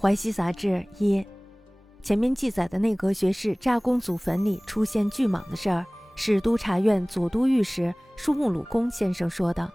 淮西杂志一，前面记载的内阁学士扎公祖坟里出现巨蟒的事儿，是督察院左都御史舒木鲁公先生说的。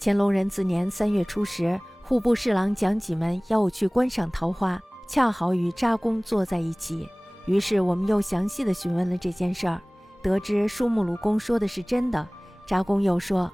乾隆壬子年三月初十，户部侍郎蒋济门邀我去观赏桃花，恰好与扎公坐在一起，于是我们又详细的询问了这件事儿，得知舒木鲁公说的是真的。扎公又说，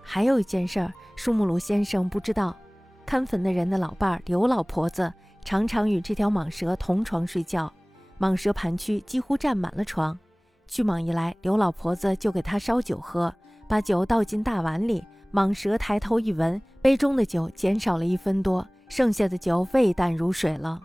还有一件事儿，舒木鲁先生不知道。看坟的人的老伴儿刘老婆子常常与这条蟒蛇同床睡觉，蟒蛇盘曲几乎占满了床。巨蟒一来，刘老婆子就给他烧酒喝，把酒倒进大碗里。蟒蛇抬头一闻，杯中的酒减少了一分多，剩下的酒味淡如水了。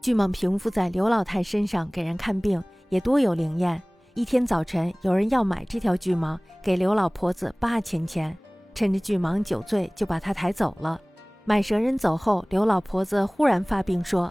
巨蟒平伏在刘老太身上给人看病，也多有灵验。一天早晨，有人要买这条巨蟒，给刘老婆子八千钱，趁着巨蟒酒醉，就把它抬走了。买蛇人走后，刘老婆子忽然发病，说：“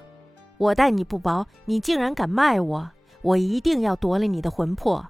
我待你不薄，你竟然敢卖我！我一定要夺了你的魂魄，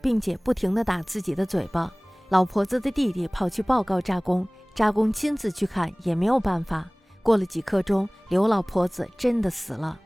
并且不停地打自己的嘴巴。”老婆子的弟弟跑去报告扎公，扎公亲自去看也没有办法。过了几刻钟，刘老婆子真的死了。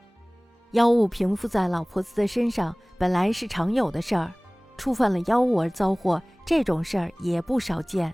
妖物平伏在老婆子的身上，本来是常有的事儿，触犯了妖物而遭祸，这种事儿也不少见。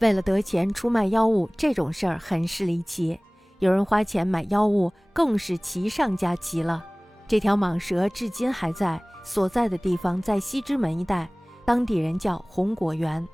为了得钱出卖妖物，这种事儿很是离奇。有人花钱买妖物，更是奇上加奇了。这条蟒蛇至今还在，所在的地方在西直门一带，当地人叫红果园。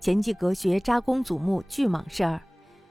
前记阁学扎公祖墓巨蟒事儿，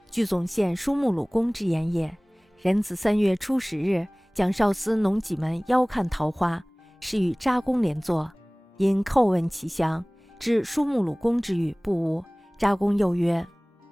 据总宪舒木鲁公之言也。壬子三月初十日，蒋少司农几门邀看桃花，是与扎公连坐，因叩问其详。知叔木鲁公之语不无。扎公又曰：“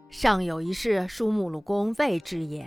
尚有一事，叔木鲁公未知也。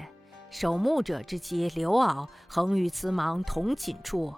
守墓者之妻刘媪，恒与此蟒同寝处，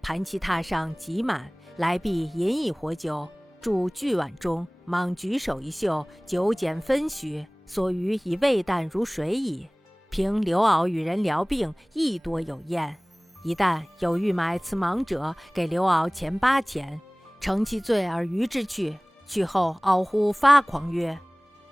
盘其榻上极满，来必饮以活酒，注巨碗中。蟒举手一嗅，酒减分许，所余已味淡如水矣。凭刘媪与人疗病，亦多有验。一旦有欲买此蟒者，给刘媪钱八钱。”乘其罪而渔之去，去后媪忽发狂曰：“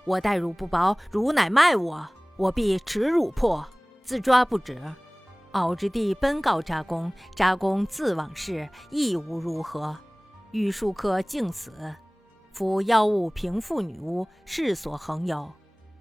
我待汝不薄，汝乃卖我，我必持汝破。”自抓不止。敖之弟奔告扎公，扎公自往事，亦无如何。欲数客竟死。夫妖物平附女巫，世所恒有；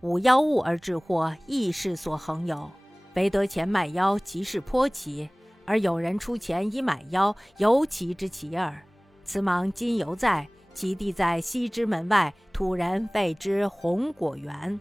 无妖物而致祸，亦世所恒有。唯得钱卖妖，即是颇奇；而有人出钱以买妖，尤其之奇耳。此芒今犹在，其地在西之门外，土人谓之红果园。